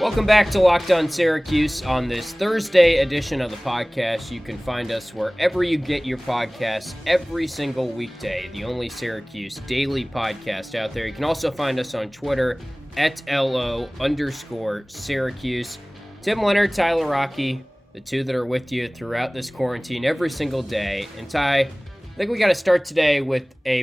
Welcome back to Locked On Syracuse on this Thursday edition of the podcast. You can find us wherever you get your podcasts every single weekday, the only Syracuse daily podcast out there. You can also find us on Twitter at LO underscore Syracuse. Tim Leonard, Tyler Rocky, the two that are with you throughout this quarantine every single day. And Ty, I think we got to start today with a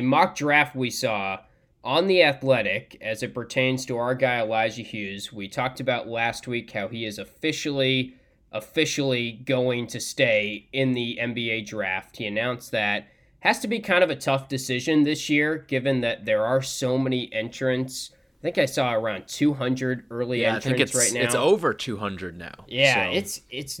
mock draft we saw on the athletic as it pertains to our guy Elijah Hughes. We talked about last week how he is officially officially going to stay in the NBA draft. He announced that has to be kind of a tough decision this year given that there are so many entrants. I think I saw around 200 early yeah, entrants I think it's, right now. It's over 200 now. Yeah, so. it's it's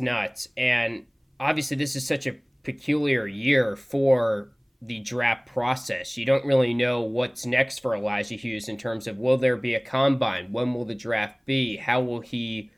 nuts. And obviously this is such a peculiar year for the draft process. You don't really know what's next for Elijah Hughes in terms of will there be a combine? When will the draft be? How will he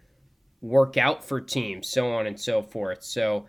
work out for teams? So on and so forth. So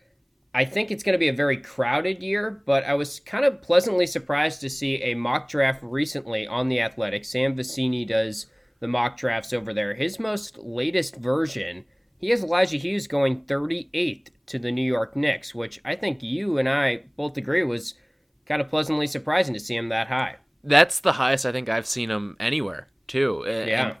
I think it's going to be a very crowded year, but I was kind of pleasantly surprised to see a mock draft recently on the Athletic. Sam Vecenie does the mock drafts over there. His most latest version, he has Elijah Hughes going 38th to the New York Knicks, which I think you and I both agree was – kind of pleasantly surprising to see him that high. That's the highest I think I've seen him anywhere too. Yeah, and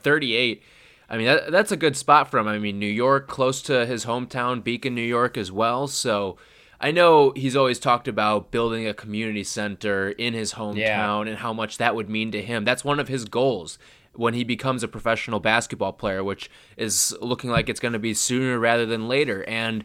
38. I mean that, that's a good spot for him. I mean New York, close to his hometown, Beacon, New York as well. So I know he's always talked about building a community center in his hometown yeah. and how much that would mean to him. That's one of his goals when he becomes a professional basketball player, which is looking like it's going to be sooner rather than later. And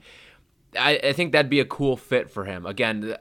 I, I think that'd be a cool fit for him. Again,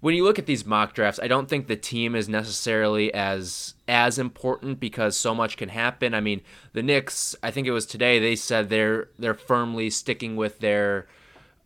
when you look at these mock drafts, I don't think the team is necessarily as as important because so much can happen. I mean, the Knicks, I think it was today, they said they're they're firmly sticking with their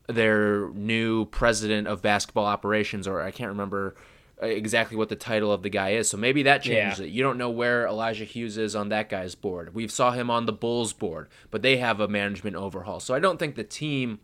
their new president of basketball operations, or I can't remember uh, exactly what the title of the guy is. So maybe that changes yeah. it. You don't know where Elijah Hughes is on that guy's board. We've saw him on the Bulls board, but they have a management overhaul. So I don't think the team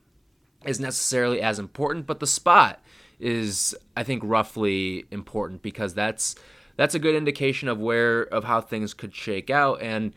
is necessarily as important, but the spot is I think roughly important because that's that's a good indication of where of how things could shake out and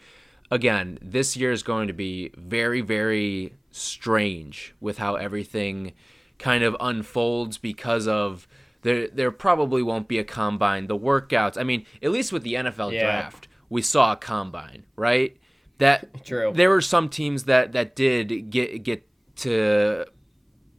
again this year is going to be very very strange with how everything kind of unfolds because of there there probably won't be a combine the workouts I mean at least with the NFL yeah. draft we saw a combine right that True. there were some teams that that did get get to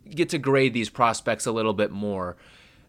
get to grade these prospects a little bit more.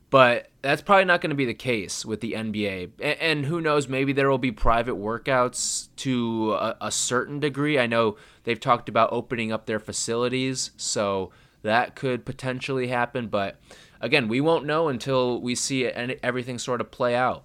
But that's probably not going to be the case with the NBA. And, and, who knows, maybe there will be private workouts to a, a certain degree. I know they've talked about opening up their facilities, so that could potentially happen. But again, we won't know until we see it, everything sort of play out.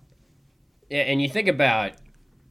Yeah, and you think about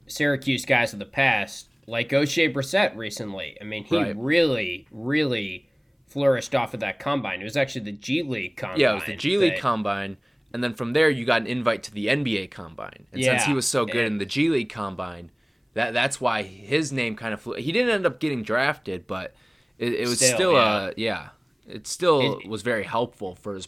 Syracuse guys of the past, like Oshae Brissett recently. I mean, he right. really, really flourished off of that combine. It was actually the G League combine. Yeah, it was the G League that... combine. And then from there, you got an invite to the NBA combine. And yeah, since he was so good in the G League combine, that that's why his name kind of flew. He didn't end up getting drafted, but it, it was still, still yeah. Uh, yeah, it still it, was very helpful for his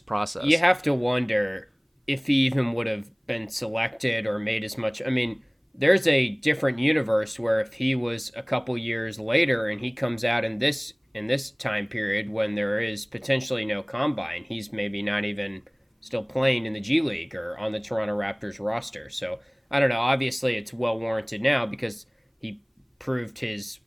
process. You have to wonder if he even would have been selected or made as much. I mean, there's a different universe where if he was a couple years later and he comes out in this in this time period when there is potentially no combine. He's maybe not even still playing in the G League or on the Toronto Raptors roster. So I don't know. Obviously, it's well warranted now because he proved his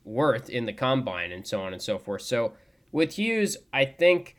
worth in the combine and so on and so forth. So with Hughes, I think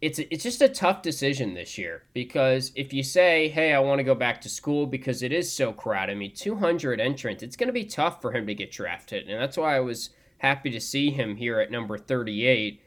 it's it's just a tough decision this year because if you say, "Hey, I want to go back to school because it is so crowded," I mean, 200 entrants, it's going to be tough for him to get drafted, and that's why I was happy to see him here at number 38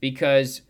because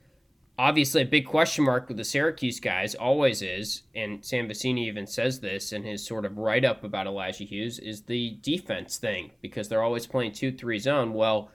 obviously a big question mark with the Syracuse guys always is, and Sam Vecenie even says this in his sort of write up about Elijah Hughes, is the defense thing because they're always playing 2 3 zone. Well,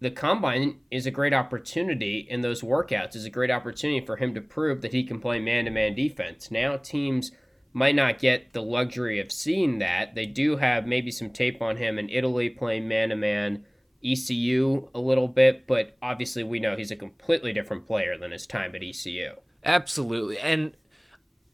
the combine is a great opportunity, and those workouts is a great opportunity for him to prove that he can play man to man defense. Now, teams might not get the luxury of seeing that. They do have maybe some tape on him in Italy playing man to man ECU a little bit, but obviously we know he's a completely different player than his time at ECU. Absolutely. And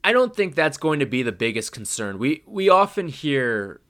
I don't think that's going to be the biggest concern. We we often hear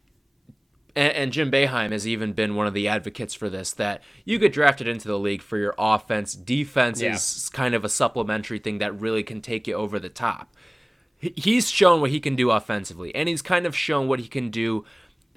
and, and Jim Boeheim has even been one of the advocates for this that you get drafted into the league for your offense. Defense yeah. is kind of a supplementary thing that really can take you over the top. He's shown what he can do offensively, and he's kind of shown what he can do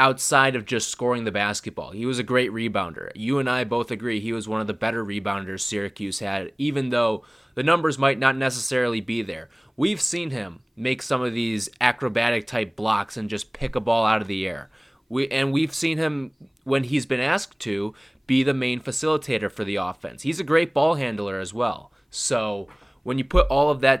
outside of just scoring the basketball. He was a great rebounder. You and I both agree he was one of the better rebounders Syracuse had, even though the numbers might not necessarily be there. We've seen him make some of these acrobatic type blocks and just pick a ball out of the air. We and we've seen him when he's been asked to be the main facilitator for the offense. He's a great ball handler as well. So when you put all of that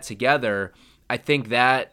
together, I think that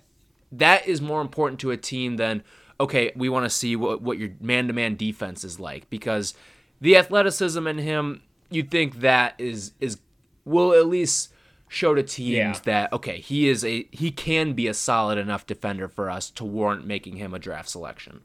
that is more important to a team than okay, we want to see what what your man-to-man defense is like because the athleticism in him, you think that is is will at least show to teams yeah. that okay, he is a he can be a solid enough defender for us to warrant making him a draft selection.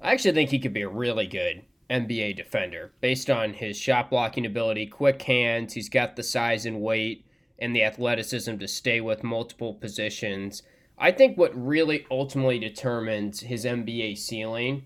I actually think he could be a really good NBA defender based on his shot blocking ability, quick hands. He's got the size and weight and the athleticism to stay with multiple positions. I think what really ultimately determines his NBA ceiling,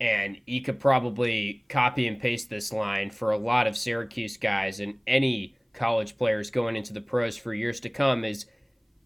and you could probably copy and paste this line for a lot of Syracuse guys and any college players going into the pros for years to come, is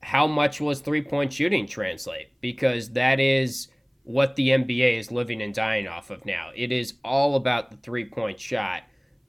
how much was three point shooting translate? Because that is what the NBA is living and dying off of now. It is all about the three point shot.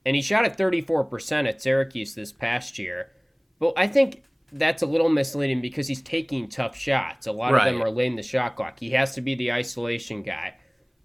And he shot at 34% at Syracuse this past year. But I think that's a little misleading because he's taking tough shots. A lot right. of them are laying the shot clock. He has to be the isolation guy.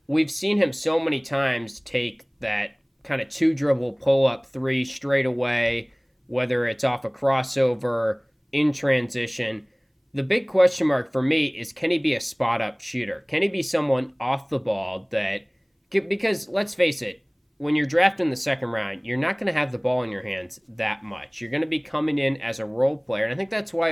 We've seen him so many times take that kind of two dribble pull up three straight away, whether it's off a crossover, in transition the big question mark for me is can he be a spot up shooter? Can he be someone off the ball that because let's face it, when you're drafting the second round, you're not going to have the ball in your hands that much. You're going to be coming in as a role player, and I think that's why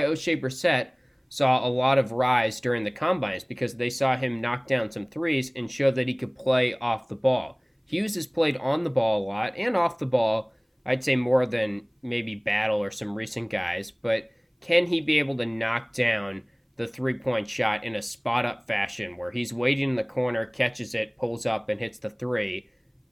Oshae Brissett saw a lot of rise during the combines because they saw him knock down some threes and show that he could play off the ball. Hughes has played on the ball a lot and off the ball. I'd say more than maybe Battle or some recent guys, but can he be able to knock down the three point shot in a spot up fashion where he's waiting in the corner, catches it, pulls up, and hits the three?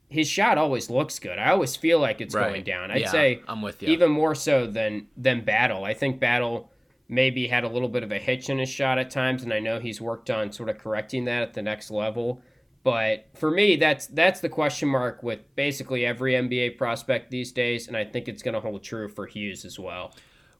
His shot always looks good. I always feel like it's right. going down. I'd yeah, say I'm with you. even more so than than Battle. I think Battle maybe had a little bit of a hitch in his shot at times, and I know he's worked on sort of correcting that at the next level. But for me, that's that's the question mark with basically every NBA prospect these days, and I think it's going to hold true for Hughes as well.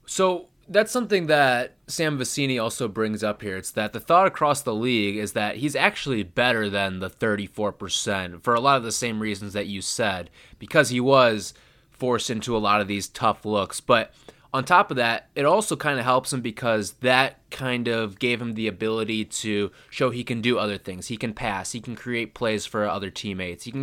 So that's something that Sam Vecenie also brings up here. It's that the thought across the league is that he's actually better than the 34% for a lot of the same reasons that you said, because he was forced into a lot of these tough looks. But on top of that, it also kind of helps him because that kind of gave him the ability to show he can do other things. He can pass, he can create plays for other teammates, he can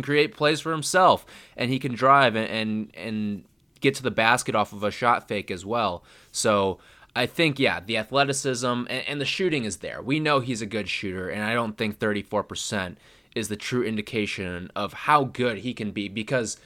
create plays for himself, and he can drive and and, and get to the basket off of a shot fake as well. So I think, yeah, the athleticism and, and, the shooting is there. We know he's a good shooter, and I don't think 34% is the true indication of how good he can be because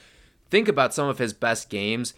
think about some of his best games.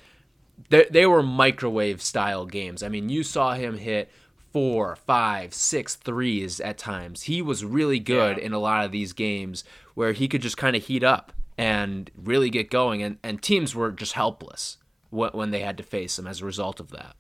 They, they were microwave style games. I mean, you saw him hit four, five, six threes at times. He was really good yeah. in a lot of these games where he could just kind of heat up and really get going, and, and teams were just helpless when they had to face him as a result of that.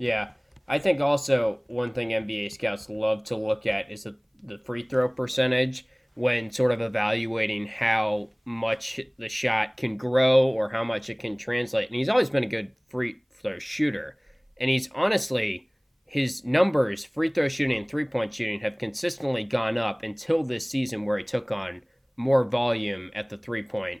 Yeah. I think also one thing NBA scouts love to look at is the, the free throw percentage when sort of evaluating how much the shot can grow or how much it can translate. And he's always been a good free throw shooter. And he's honestly, his numbers, free throw shooting and three point shooting, have consistently gone up until this season where he took on more volume at the three point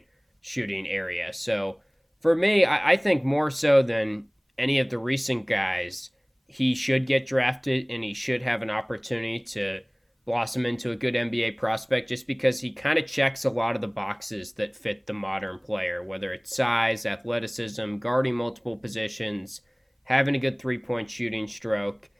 shooting area. So for me, I, I think more so than any of the recent guys, he should get drafted and he should have an opportunity to blossom into a good NBA prospect just because he kind of checks a lot of the boxes that fit the modern player, whether it's size, athleticism, guarding multiple positions, having a good three point shooting stroke.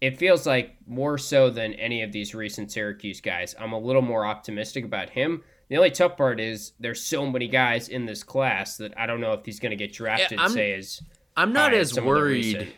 It feels like more so than any of these recent Syracuse guys. I'm a little more optimistic about him. The only tough part is there's so many guys in this class that I don't know if he's going to get drafted. Yeah, say as I'm not as worried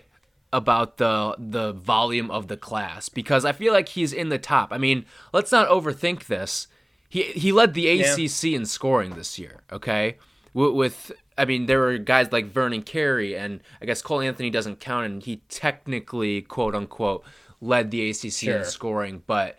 about the the volume of the class because I feel like he's in the top. I mean, let's not overthink this. he he led the ACC yeah. in scoring this year. Okay, with, with I mean there were guys like Vernon Carey and I guess Cole Anthony doesn't count, and he technically quote unquote led the ACC sure. in scoring, but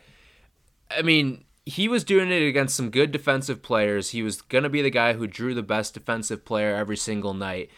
I mean he was doing it against some good defensive players. He was going to be the guy who drew the best defensive player every single night.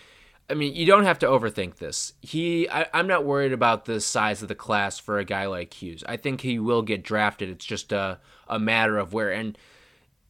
I mean, you don't have to overthink this. He, I, am not worried about the size of the class for a guy like Hughes. I think he will get drafted. It's just a, a matter of where. And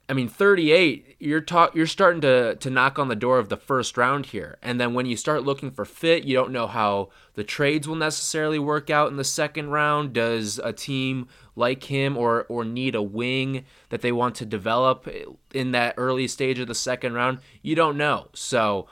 I mean, 38, you're talk, you're starting to to knock on the door of the first round here. And then when you start looking for fit, you don't know how the trades will necessarily work out in the second round. Does a team like him or or need a wing that they want to develop in that early stage of the second round? You don't know. So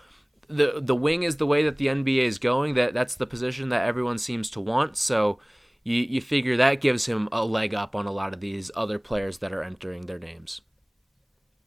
the the wing is the way that the NBA is going. That that's the position that everyone seems to want. So you you figure that gives him a leg up on a lot of these other players that are entering their names.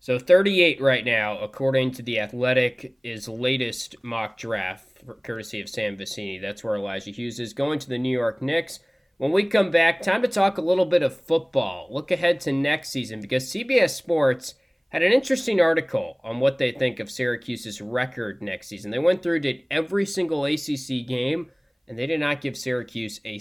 So 38 right now, according to the Athletic, is latest mock draft, courtesy of Sam Vecenie. That's where Elijah Hughes is going to the New York Knicks. When we come back, time to talk a little bit of football. Look ahead to next season because CBS Sports had an interesting article on what they think of Syracuse's record next season. They went through, did every single ACC game, and they did not give Syracuse a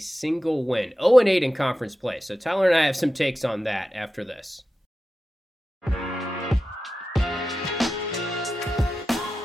single win. 0 8 in conference play. So Tyler and I have some takes on that after this.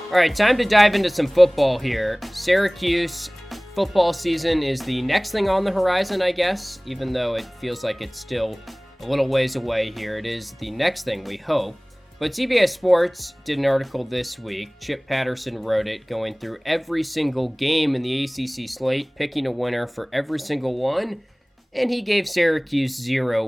All right, time to dive into some football here. Syracuse football season is the next thing on the horizon, I guess, even though it feels like it's still a little ways away here. It is the next thing we hope. But CBS Sports did an article this week. Chip Patterson wrote it, going through every single game in the ACC slate, picking a winner for every single one, and he gave Syracuse zero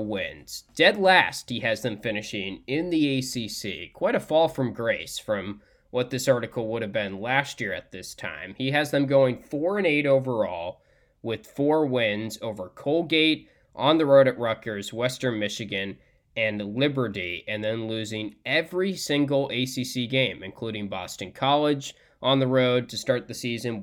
wins. Dead last, he has them finishing in the ACC. Quite a fall from grace from what this article would have been last year at this time. He has them going 4 and 8 overall with four wins over Colgate, on the road at Rutgers, Western Michigan, and Liberty, and then losing every single ACC game, including Boston College on the road to start the season,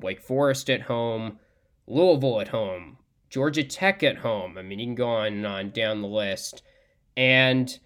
Wake Forest at home, Louisville at home, Georgia Tech at home. I mean, you can go on and on down the list. And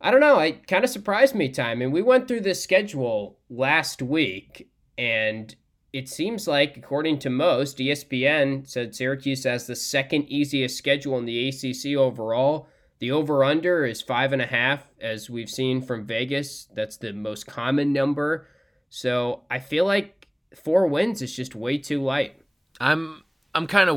I don't know, it kind of surprised me, Time. And we went through this schedule last week, and it seems like, according to most, ESPN said Syracuse has the second easiest schedule in the ACC overall. The over under is five and a half, as we've seen from Vegas. That's the most common number. So I feel like four wins is just way too light. I'm I'm kind of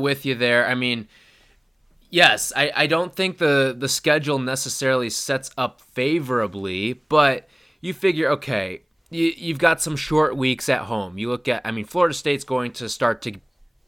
with you there. I mean, yes, I, I don't think the the schedule necessarily sets up favorably, but you figure okay, you, you've got some short weeks at home. You look at, I mean, Florida State's going to start to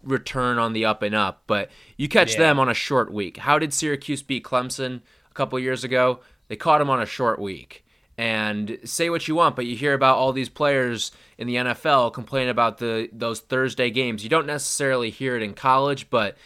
return on the up and up, but you catch yeah. them on a short week. How did Syracuse beat Clemson a couple years ago? They caught them on a short week. And say what you want, but you hear about all these players in the NFL complain about the those Thursday games. You don't necessarily hear it in college, but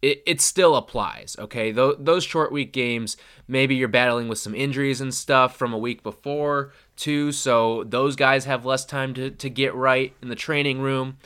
it, it still applies. Okay, Th- those short week games, maybe you're battling with some injuries and stuff from a week before too, so those guys have less time to, to get right in the training room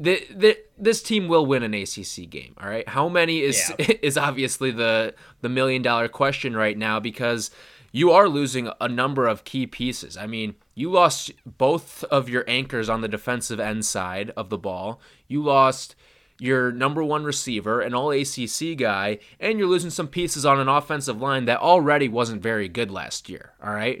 the, the, this team will win an ACC game. All right, how many is yeah. is obviously the the million dollar question right now because you are losing a number of key pieces. I mean, you lost both of your anchors on the defensive end side of the ball. You lost your number one receiver, an all ACC guy, and you're losing some pieces on an offensive line that already wasn't very good last year. All right,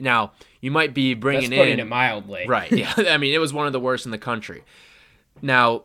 now you might be bringing That's putting in it mildly, right? Yeah, I mean, it was one of the worst in the country. Now,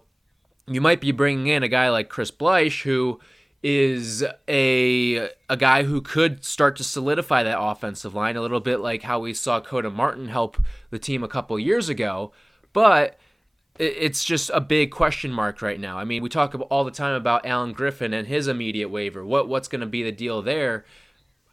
you might be bringing in a guy like Chris Bleich, who is a a guy who could start to solidify that offensive line a little bit like how we saw Koda Martin help the team a couple years ago, but it's just a big question mark right now. I mean, we talk all the time about Alan Griffin and his immediate waiver. What what's going to be the deal there?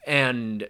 And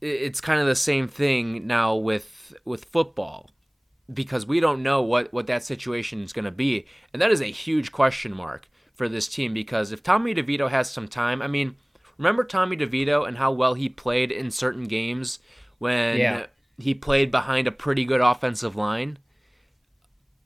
it's kind of the same thing now with with football because we don't know what, what that situation is going to be. And that is a huge question mark for this team because if Tommy DeVito has some time, I mean, remember Tommy DeVito and how well he played in certain games when yeah. he played behind a pretty good offensive line?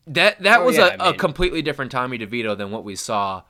That that oh, was yeah, a, I mean, a completely different Tommy DeVito than what we saw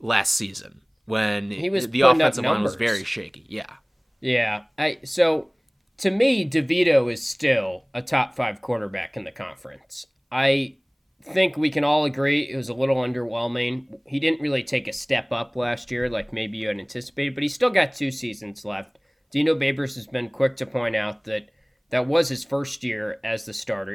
last season when he was the offensive line was very shaky. Yeah. Yeah. I so to me, DeVito is still a top five quarterback in the conference. I think we can all agree it was a little underwhelming. He didn't really take a step up last year like maybe you had anticipated, but he still got two seasons left. Dino Babers has been quick to point out that that was his first year as the starter.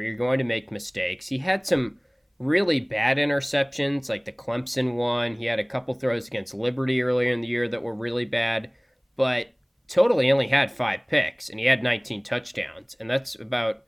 You're going to make mistakes. He had some really bad interceptions, like the Clemson one. He had a couple throws against Liberty earlier in the year that were really bad, but totally only had five picks and he had 19 touchdowns. And that's about,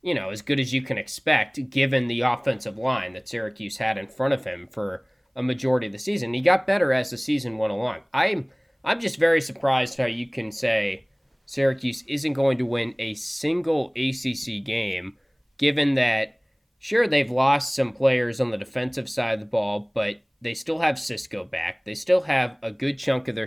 you know, as good as you can expect given the offensive line that Syracuse had in front of him for a majority of the season. He got better as the season went along. I'm I'm just very surprised how you can say Syracuse isn't going to win a single ACC game given that sure they've lost some players on the defensive side of the ball, but they still have Cisco back. They still have a good chunk of their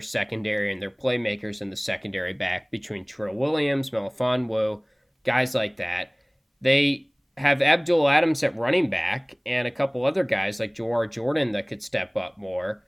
secondary and their playmakers in the secondary back between Trill Williams, Melifonwu, guys like that. They have Abdul Adams at running back and a couple other guys like Jawhar Jordan that could step up more.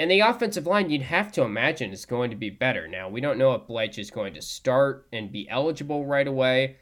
And the offensive line, you'd have to imagine, is going to be better. Now, we don't know if Bleich is going to start and be eligible right away.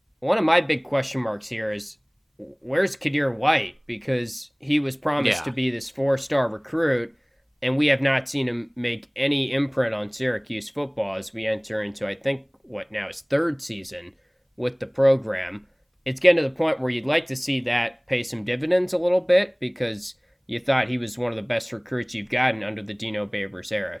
One of my big question marks here is where's Kadir White? Because he was promised yeah. to be this four star recruit, and we have not seen him make any imprint on Syracuse football as we enter into, I think, what now is third season with the program. It's getting to the point where you'd like to see that pay some dividends a little bit because you thought he was one of the best recruits you've gotten under the Dino Babers era.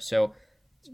So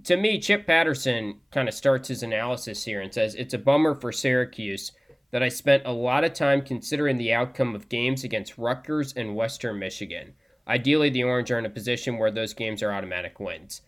to me, Chip Patterson kind of starts his analysis here and says it's a bummer for Syracuse that I spent a lot of time considering the outcome of games against Rutgers and Western Michigan. Ideally, the Orange are in a position where those games are automatic wins.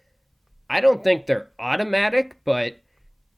I don't think they're automatic, but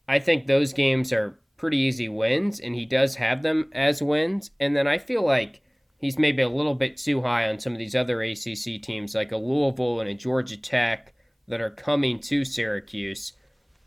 I think those games are pretty easy wins, and he does have them as wins. And then I feel like he's maybe a little bit too high on some of these other ACC teams, like a Louisville and a Georgia Tech, that are coming to Syracuse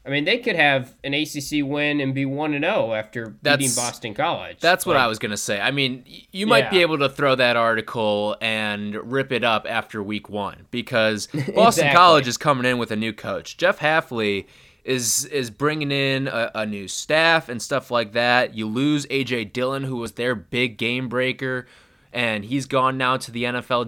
I mean, they could have an ACC win and be one and zero oh after that's, beating Boston College. That's what I was gonna say. I mean, you might yeah. be able to throw that article and rip it up after week one because Boston exactly. College is coming in with a new coach. Jeff Hafley is is bringing in a, a, new staff and stuff like that. You lose AJ Dillon, who was their big game breaker, and he's gone now to the NFL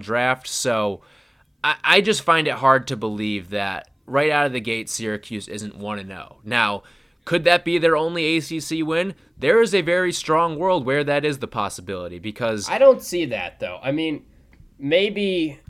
draft. So I, I just find it hard to believe that right out of the gate, Syracuse isn't 1 0. Now, could that be their only ACC win? There is a very strong world where that is the possibility because. I don't see that, though. I mean, maybe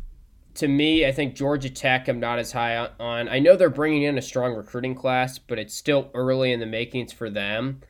to me, I think Georgia Tech, I'm not as high on. I know they're bringing in a strong recruiting class, but it's still early in the makings for them.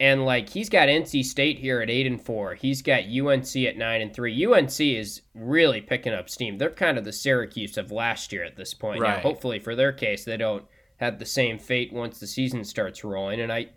And like he's got NC State here at eight and four. He's got UNC at nine and three. UNC is really picking up steam. They're kind of the Syracuse of last year at this point. Right. Now, hopefully for their case, they don't have the same fate once the season starts rolling. And I, I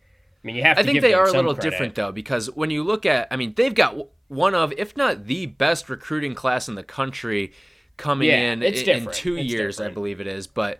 mean, you have. To. I think they are a little credit. different though, because when you look at, I mean, they've got one of, if not the best recruiting class in the country coming yeah, in in two it's years, different. I believe it is, but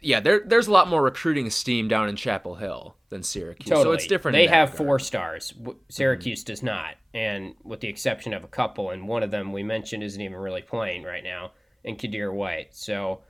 yeah, there there's a lot more recruiting steam down in Chapel Hill than Syracuse. Totally. So it's different. They have regard. four stars. Syracuse mm-hmm. does not, and with the exception of a couple, and one of them we mentioned isn't even really playing right now, and Kadir White. So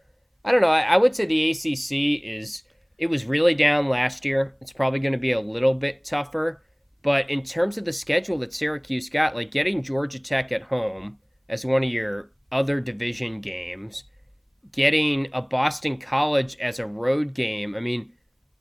I don't know. I, I would say the ACC is it was really down last year. It's probably going to be a little bit tougher, but in terms of the schedule that Syracuse got, like getting Georgia Tech at home as one of your other division games getting a Boston College as a road game. I mean,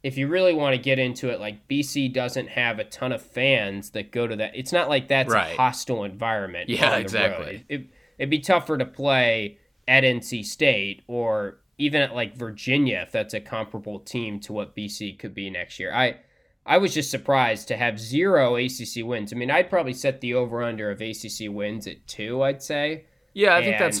if you really want to get into it, like BC doesn't have a ton of fans that go to that. It's not like that's right. a hostile environment. Yeah, exactly. It, it'd be tougher to play at NC State or even at like Virginia if that's a comparable team to what BC could be next year. I I was just surprised to have zero ACC wins. I mean, I'd probably set the over under of ACC wins at two. I'd say. Yeah, I and think that's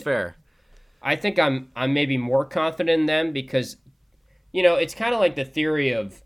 fair. I think I'm I'm maybe more confident in them because you know, it's kind of like the theory of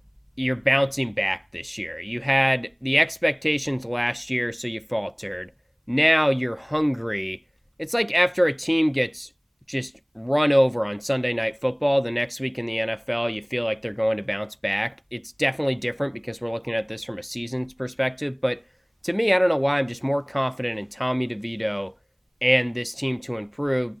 you're bouncing back this year. You had the expectations last year so you faltered. Now you're hungry. It's like after a team gets just run over on Sunday night football the next week in the NFL, you feel like they're going to bounce back. It's definitely different because we're looking at this from a season's perspective, but to me, I don't know why I'm just more confident in Tommy DeVito and this team to improve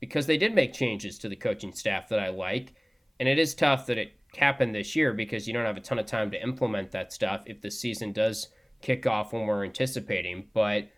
because they did make changes to the coaching staff that I like. And it is tough that it happened this year because you don't have a ton of time to implement that stuff if the season does kick off when we're anticipating. But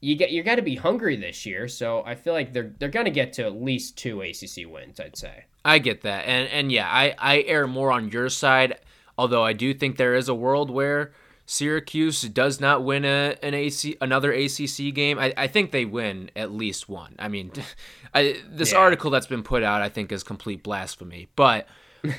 you get you got to be hungry this year, so I feel like they're they're going to get to at least two ACC wins. I'd say. I get that, and and yeah, I I err more on your side, although I do think there is a world where Syracuse does not win a, an AC another ACC game. I, I think they win at least one. I mean, I, this yeah. article that's been put out I think is complete blasphemy. But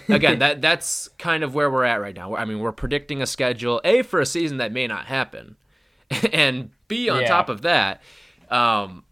again, that that's kind of where we're at right now. I mean, we're predicting a schedule a for a season that may not happen, and b on yeah. top of that, um,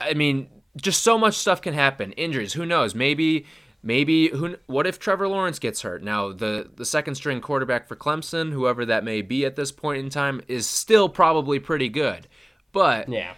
I mean, just so much stuff can happen. Injuries, who knows? Maybe maybe who what if Trevor Lawrence gets hurt? Now the the second string quarterback for Clemson, whoever that may be at this point in time, is still probably pretty good. But yeah.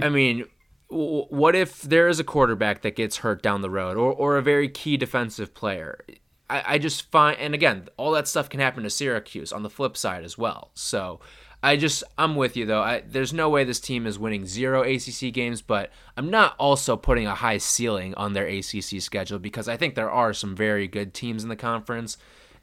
I mean, what if there is a quarterback that gets hurt down the road or or a very key defensive player? I, I just find and again, all that stuff can happen to Syracuse on the flip side as well. So I just I'm with you though. I, there's no way this team is winning zero ACC games, but I'm not also putting a high ceiling on their ACC schedule because I think there are some very good teams in the conference,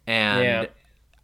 and yeah.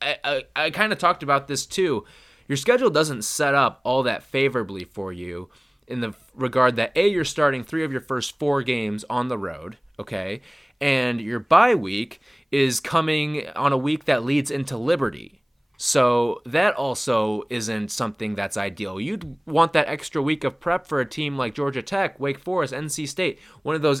I, I, I kind of talked about this too. Your schedule doesn't set up all that favorably for you in the regard that a you're starting three of your first four games on the road, okay, and your bye week is coming on a week that leads into Liberty so that also isn't something that's ideal. You'd want that extra week of prep for a team like Georgia Tech, Wake Forest, NC State, one of those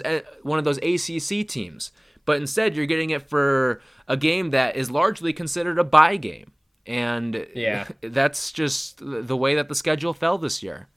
eh, one of those ACC teams. But instead, you're getting it for a game that is largely considered a bye game, and yeah, that's just the way that the schedule fell this year.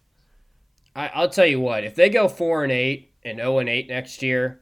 I, will tell you what: if they go four and eight and zero and eight next year,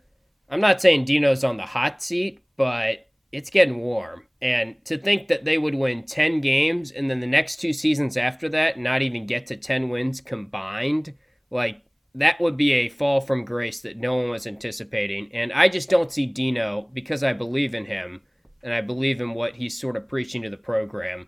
I'm not saying Dino's on the hot seat, but it's getting warm. And to think that they would win 10 games and then the next two seasons after that not even get to 10 wins combined, like that would be a fall from grace that no one was anticipating. And I just don't see Dino because I believe in him and I believe in what he's sort of preaching to the program.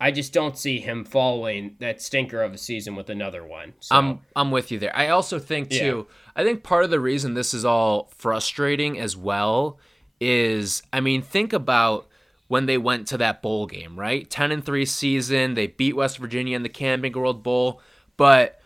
I just don't see him following that stinker of a season with another one. So. I'm I'm with you there. I also think too. Yeah. I think part of the reason this is all frustrating as well is I mean think about when they went to that bowl game, right? 10 and 3 season, they beat West Virginia in the Camping World Bowl, but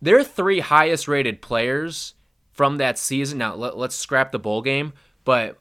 their three highest rated players from that season. Now, let, us scrap the bowl game, but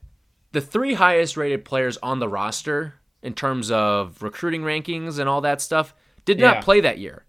the three highest rated players on the roster in terms of recruiting rankings and all that stuff did not play that year.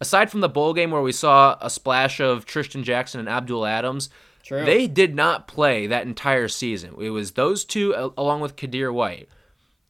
Aside from the bowl game where we saw a splash of Trishton Jackson and Abdul Adams, True. they did not play that entire season. It was those two along with Kadir White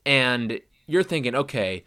and you're thinking, okay,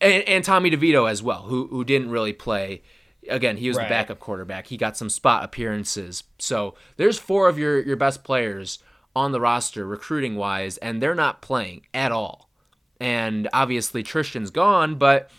and, and Tommy DeVito as well, who who didn't really play. Again, he was right. the backup quarterback. He got some spot appearances. So there's four of your your best players on the roster, recruiting wise, and they're not playing at all. And obviously Trishton's gone, but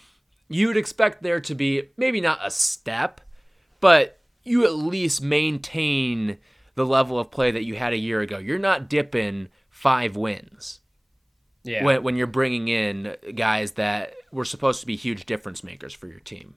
you'd expect there to be maybe not a step, but you at least maintain the level of play that you had a year ago. You're not dipping five wins. Yeah. When, when you're bringing in guys that were supposed to be huge difference makers for your team.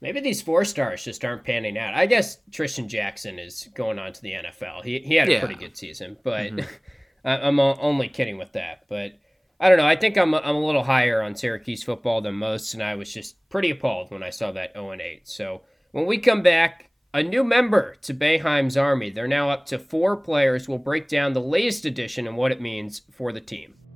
Maybe these four stars just aren't panning out. I guess Trishton Jackson is going on to the NFL. He, he had a yeah. pretty good season, but mm-hmm. I'm only kidding with that. But I don't know. I think I'm, I'm a little higher on Syracuse football than most, and I was just pretty appalled when I saw that 0 8. So when we come back, a new member to Boeheim's Army. They're now up to four players. We'll break down the latest addition and what it means for the team.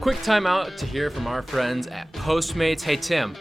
Quick timeout to hear from our friends at Postmates. Hey, Tim,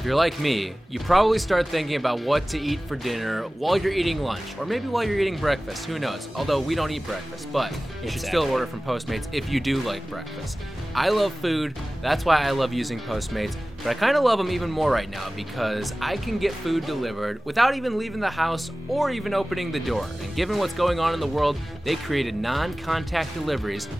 if you're like me, you probably start thinking about what to eat for dinner while you're eating lunch, or maybe while you're eating breakfast. Who knows? Although we don't eat breakfast, but you exactly. should still order from Postmates if you do like breakfast. I love food, that's why I love using Postmates, but I kind of love them even more right now because I can get food delivered without even leaving the house or even opening the door. And given what's going on in the world, they created non contact deliveries.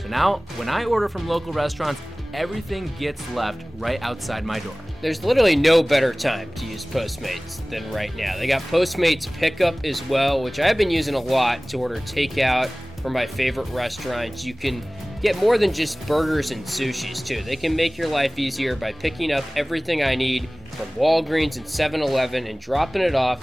So now, when I order from local restaurants, everything gets left right outside my door. There's literally no better time to use Postmates than right now. They got Postmates pickup as well, which I've been using a lot to order takeout from my favorite restaurants. You can get more than just burgers and sushis, too. They can make your life easier by picking up everything I need from Walgreens and 7 Eleven and dropping it off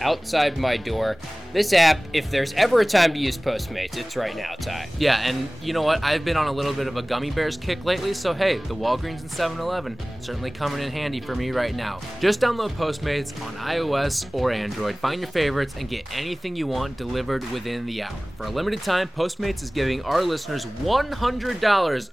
outside my door. This app, if there's ever a time to use Postmates, it's right now, Ty. Yeah, and you know what? I've been on a little bit of a gummy bears kick lately, so hey, the Walgreens and 7 Eleven certainly coming in handy for me right now. Just download Postmates on iOS or Android, find your favorites, and get anything you want delivered within the hour. For a limited time, Postmates is giving our listeners $100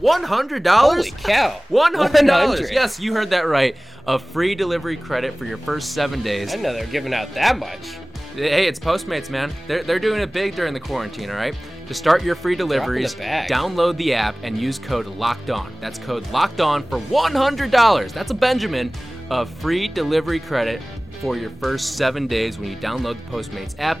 one hundred dollars? Holy cow! One hundred dollars. Yes, you heard that right. A free delivery credit for your first seven days. I know they're giving out that much. Hey, it's Postmates, man. They're they're doing it big during the quarantine. All right. To start your free deliveries, download the app and use code Locked On. That's code Locked On for one hundred dollars. That's a Benjamin of free delivery credit for your first seven days when you download the Postmates app.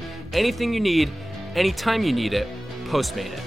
Anything you need, anytime you need it, Postmate it.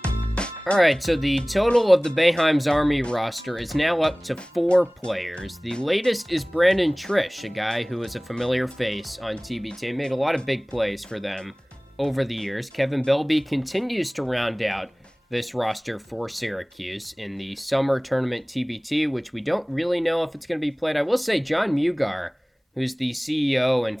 All right, so the total of the Boeheim's Army roster is now up to four players. The latest is Brandon Triche, a guy who is a familiar face on TBT, made a lot of big plays for them over the years. Kevin Belbey continues to round out this roster for Syracuse in the summer tournament TBT, which we don't really know if it's going to be played. I will say Jon Mugar, who's the CEO and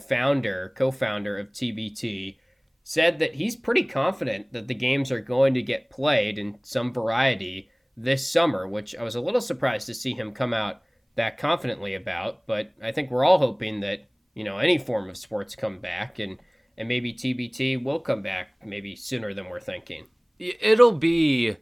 founder, co-founder of TBT, said that he's pretty confident that the games are going to get played in some variety this summer, which I was a little surprised to see him come out that confidently about. But I think we're all hoping that, you know, any form of sports come back and, and maybe TBT will come back maybe sooner than we're thinking. It'll be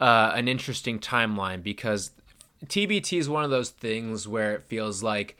uh, an interesting timeline because TBT is one of those things where it feels like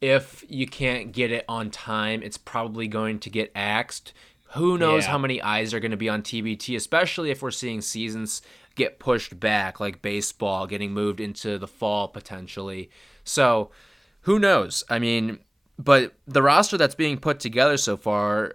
if you can't get it on time, it's probably going to get axed who knows yeah. how many eyes are going to be on TBT, especially if we're seeing seasons get pushed back, like baseball getting moved into the fall potentially. So, who knows? I mean, but the roster that's being put together so far,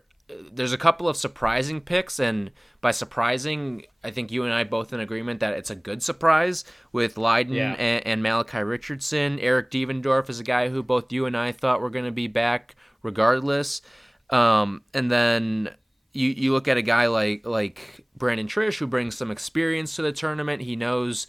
there's a couple of surprising picks, and by surprising, I think you and I both in agreement that it's a good surprise with Lydon yeah. and, and Malachi Richardson. Eric Devendorf is a guy who both you and I thought were going to be back regardless. Um, and then you you look at a guy like like Brandon Triche who brings some experience to the tournament. He knows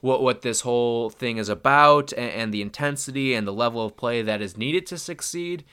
what what this whole thing is about and, and, the intensity and the level of play that is needed to succeed.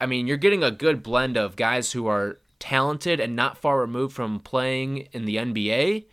I mean, you're getting a good blend of guys who are talented and not far removed from playing in the NBA.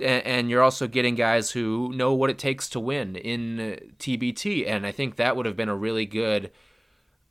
And you're also getting guys who know what it takes to win in TBT. And I think that would have been a really good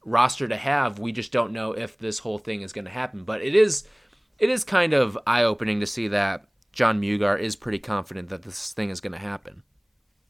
roster to have. We just don't know if this whole thing is going to happen. But it is it is kind of eye opening to see that Jon Mugar is pretty confident that this thing is going to happen.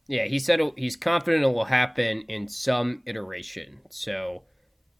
Yeah, he said he's confident it will happen in some iteration. So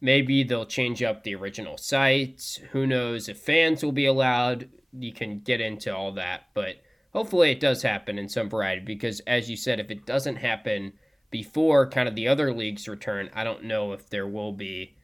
maybe they'll change up the original sites. Who knows if fans will be allowed? You can get into all that, but hopefully it does happen in some variety because, as you said, if it doesn't happen before kind of the other leagues return, I don't know if there will be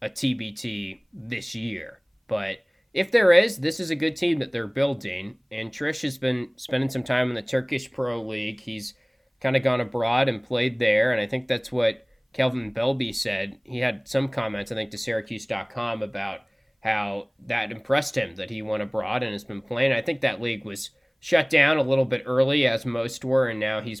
a TBT this year. But if there is, this is a good team that they're building. And Triche has been spending some time in the Turkish Pro League. He's kind of gone abroad and played there. And I think that's what Kevin Belbey said. He had some comments, I think, to Syracuse.com about how that impressed him that he went abroad and has been playing. I think that league was shut down a little bit early, as most were, and now he's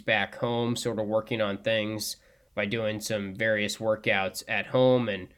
back home, sort of working on things by doing some various workouts at home. And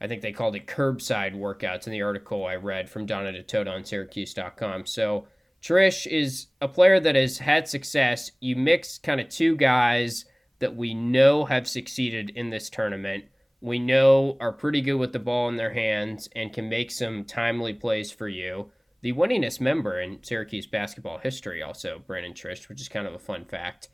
I think they called it curbside workouts in the article I read from Donna Ditota on Syracuse.com. So Triche is a player that has had success. You mix kind of two guys that we know have succeeded in this tournament. We know are pretty good with the ball in their hands and can make some timely plays for you the winningest member in Syracuse basketball history, also Brandon Triche, which is kind of a fun fact.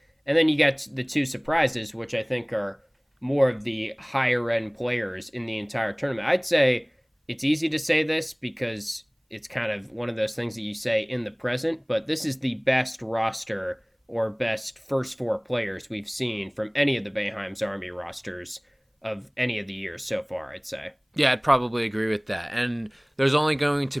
And then you got the two surprises, which I think are more of the higher end players in the entire tournament. I'd say it's easy to say this because it's kind of one of those things that you say in the present, but this is the best roster or best first four players we've seen from any of the Boeheim's Army rosters of any of the years so far, I'd say. Yeah, I'd probably agree with that. And there's only going to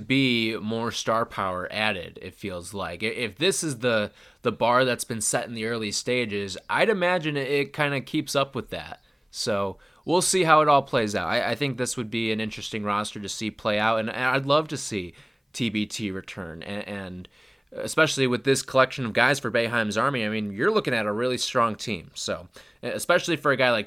be more star power added, it feels like. If this is the the bar that's been set in the early stages, I'd imagine it, it kind of keeps up with that. So we'll see how it all plays out. I, I, think this would be an interesting roster to see play out, and, and I'd love to see TBT return and, and especially with this collection of guys for Boeheim's Army, I mean, you're looking at a really strong team. So, especially for a guy like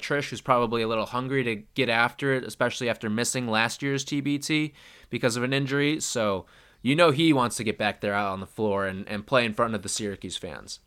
Triche, who's probably a little hungry to get after it, especially after missing last year's TBT because of an injury. So, you know, he wants to get back there out on the floor and, and play in front of the Syracuse fans.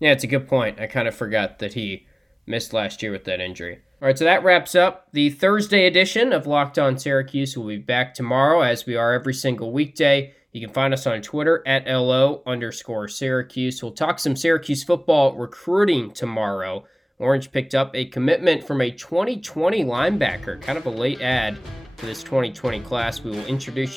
Yeah, it's a good point. I kind of forgot that he missed last year with that injury. All right, so that wraps up the Thursday edition of Locked On Syracuse. We'll be back tomorrow, as we are every single weekday. You can find us on Twitter at LO underscore Syracuse. We'll talk some Syracuse football recruiting tomorrow. Orange picked up a commitment from a 2020 linebacker, kind of a late add for this 2020 class. We will introduce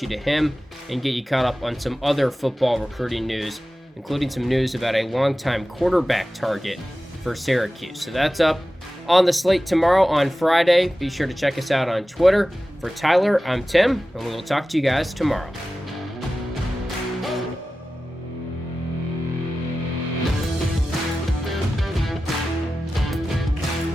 you to him and get you caught up on some other football recruiting news, including some news about a longtime quarterback target for Syracuse. So that's up on the slate tomorrow on Friday. Be sure to check us out on Twitter. For Tyler, I'm Tim, and we will talk to you guys tomorrow.